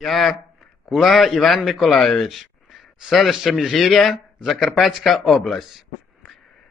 Я Кулага Іван Миколайович, селище Міжгір'я, Закарпатська область.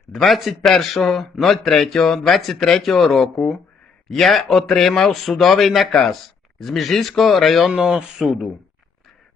21.03.23 року я отримав судовий наказ з Міжгірського районного суду,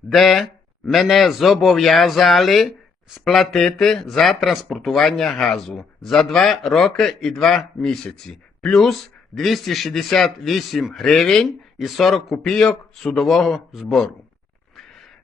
де мене зобов'язали сплатити за транспортування газу за 2 роки і 2 місяці, плюс 268 гривень і 40 копійок судового збору.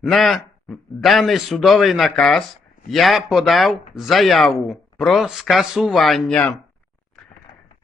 На даний судовий наказ я подав заяву про скасування,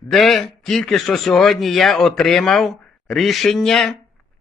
де тільки що сьогодні я отримав рішення,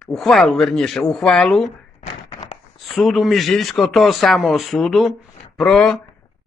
ухвалу, верніше, ухвалу суду Міжгірського того самого суду про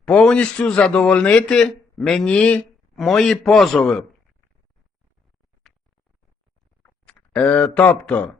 повністю задовольнити мені мої позови. Е, тобто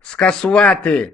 скасувати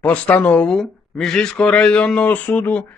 постанову Міжгірського районного суду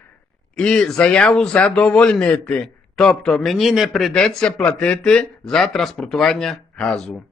і заяву задовольнити. Тобто мені не прийдеться платити за транспортування газу.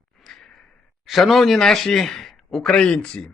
Шановні наші українці,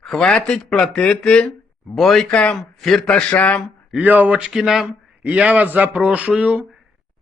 хватить платити бойкам, фірташам, льовочкінам, і я вас запрошую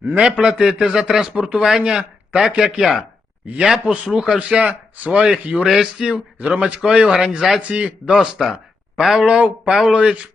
не платити за транспортування, так як я. Я послухався своїх юристів з громадської організації ДОСТА. Павлов Павлович,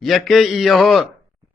який і його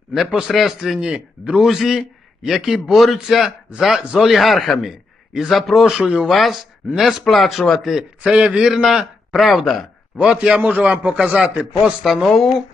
непосредственні друзі, які борються за, з олігархами. І запрошую вас не сплачувати. Це є вірна правда. От я можу вам показати постанову,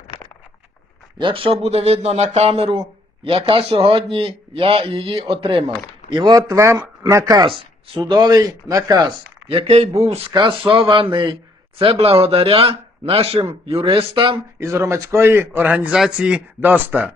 якщо буде видно на камеру, яка сьогодні я її отримав. І от вам наказ, судовий наказ, який був скасований. Це благодаря нашим юристам із громадської організації ДОСТА.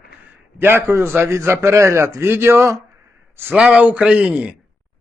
Дякую за, від, за перегляд відео. Слава Україні!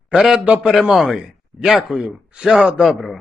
Перед до перемоги! Дякую! Всього доброго!